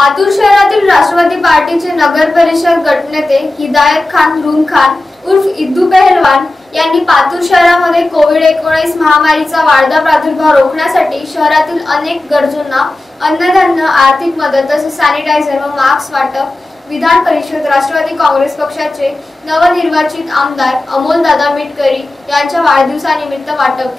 पातूर शहरातील राष्ट्रवादी पार्टीचे नगर परिषद गटनेते हिदायत खान रूम खान उर्फ इद्दू पेहलवान यांनी पातूर शहरामध्ये कोविड एकोणीस महामारीचा वाढता प्रादुर्भाव रोखण्यासाठी शहरातील अनेक गरजूंना अन्नधान्य आर्थिक मदत तसेच सॅनिटायझर व मास्क वाटप विधान परिषद राष्ट्रवादी काँग्रेस पक्षाचे नवनिर्वाचित आमदार अमोलदादा मिटकरी यांच्या वाढदिवसानिमित्त वाटप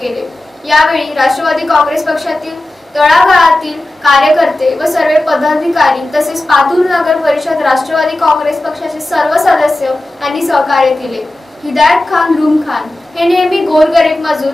केले. यावेळी राष्ट्रवादी काँग्रेस पक्षातील तळागाळातील कार्यकर्ते व सर्व पदाधिकारी तसेच पातूर नगर परिषद राष्ट्रवादी काँग्रेस पक्षाचे सर्व सदस्य यांनी सहकार्य केले. हिदायत खान रूम खान हे नेहमी गोरगरीब मजूर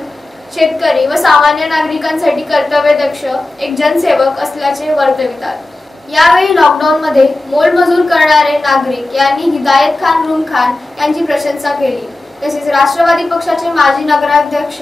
शेतकरी व सामान्य नागरिकांसाठी कर्तव्यदक्ष एक जनसेवक असल्याचे वर्तवितात. यावेळी लॉकडाऊन मध्ये मोलमजूर करणारे नागरिक यांनी हिदायत खान रूम खान यांची प्रशंसा केली. तसेच राष्ट्रवादी पक्षाचे माजी नगराध्यक्ष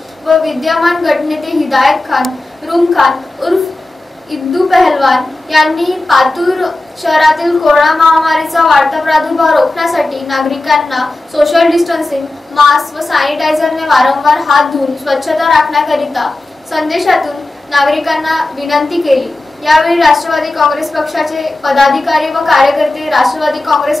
व विद्यमान गटनेते हिदायत खान रुमखान उर्फ इद्दू पहलवान यांनी पातूर शहरातील कोरोना महामारीचा वाढता प्रादुर्भाव रोखण्यासाठी नागरिकांना सोशल डिस्टन्सिंग मास्क व सॅनिटायझरने वारंवार हात धुवून स्वच्छता राखण्याकरिता संदेशातून नागरिकांना विनंती केली. यावेळी राष्ट्रवादी काँग्रेस पक्षाचे पदाधिकारी व कार्यकर्ते राष्ट्रवादी काँग्रेस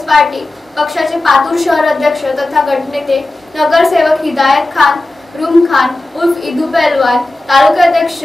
पार्टी पक्षाचे पातूर शहर अध्यक्ष तथा गटनेते नगरसेवक हिदायत खान रूम खान उर्फ इदू पहलवान तालुकाध्यक्ष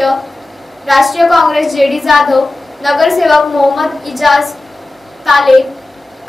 राष्ट्रीय काँग्रेस जे डी जाधव नगरसेवक मोहम्मद इजाज ताले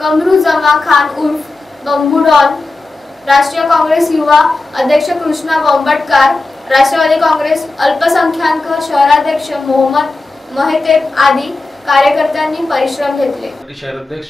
कमरू जमा खान उर्फ बंबू डॉन राष्ट्रीय काँग्रेस युवा अध्यक्ष कृष्णा बोंबटकर राष्ट्रवादी काँग्रेस अल्पसंख्याक शहराध्यक्ष मोहम्मद महतेब आदी कार्यकर्त्यांनी परिश्रम घेतले. शहराध्यक्ष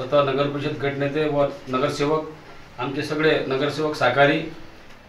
तथा नगर परिषद गटनेते व नगरसेवक आमचे सगळे नगरसेवक सहकारी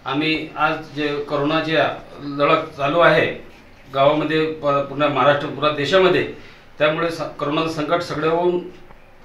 आम्ही आज जे करोनाची लढत चालू आहे गावामध्ये प- पूर्ण महाराष्ट्र पुरा देशामध्ये त्यामुळे स करोनाचं संकट सगळ्याहून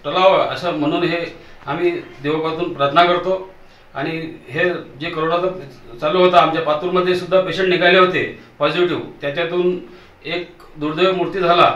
टलावं असं म्हणून हे आम्ही देवबातून प्रार्थना करतो. आणि हे जे करोनाचं चालू होतं आमच्या पातूरमध्ये सुद्धा पेशंट निघाले होते पॉझिटिव्ह त्याच्यातून एक दुर्दैव मूर्ती झाला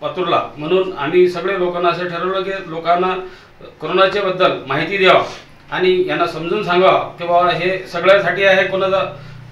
पातूरला. म्हणून आम्ही सगळे लोकांना असं ठरवलं की लोकांना करोनाच्याबद्दल माहिती द्यावं. आणि यांना समजून सांगावं की बाबा हे सगळ्यासाठी आहे कोणाचा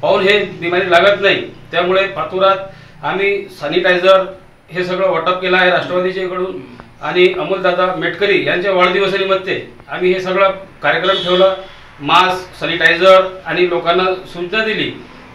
पाहून हे बिमारी लागत नाही. त्यामुळे पातुरात आम्ही सॅनिटायझर हे सगळं वाटप केलं आहे राष्ट्रवादीच्याकडून आणि अमोलदादा मेटकरी यांच्या वाढदिवसानिमित्त आम्ही हे सगळं कार्यक्रम ठेवला. मास्क सॅनिटायझर आणि लोकांना सूचना दिली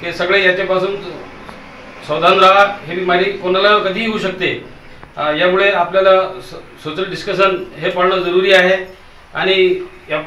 की सगळे याच्यापासून सावधान राहा. हे बिमारी कोणाला कधीही होऊ शकते. यामुळे आपल्याला सोशल डिस्कशन हे पाळणं जरुरी आहे. आणि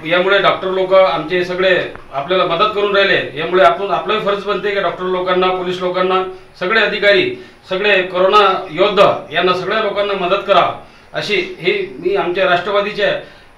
यामुळे डॉक्टर लोक आमचे सगळे आपल्याला मदत करून राहिले. यामुळे आपण आपलाही फर्ज बनते की डॉक्टर लोकांना पोलीस लोकांना सगळे अधिकारी सगळे करोना योद्धा यांना सगळ्या लोकांना मदत करा अशी ही मी आमच्या राष्ट्रवादीचे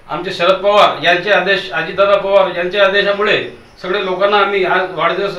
आमचे शरद पवार यांचे आदेश अजितदादा पवार यांच्या आदेशामुळे सगळे लोकांना आम्ही आज वाढदिवस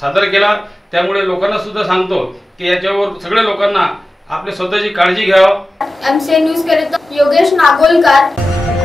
सादर केला. त्यामुळे लोकांना सुद्धा सांगतो की याच्यावर सगळ्या लोकांना आपली स्वतःची काळजी घ्यावं. एमसीए न्यूज करिता योगेश नागोलकर.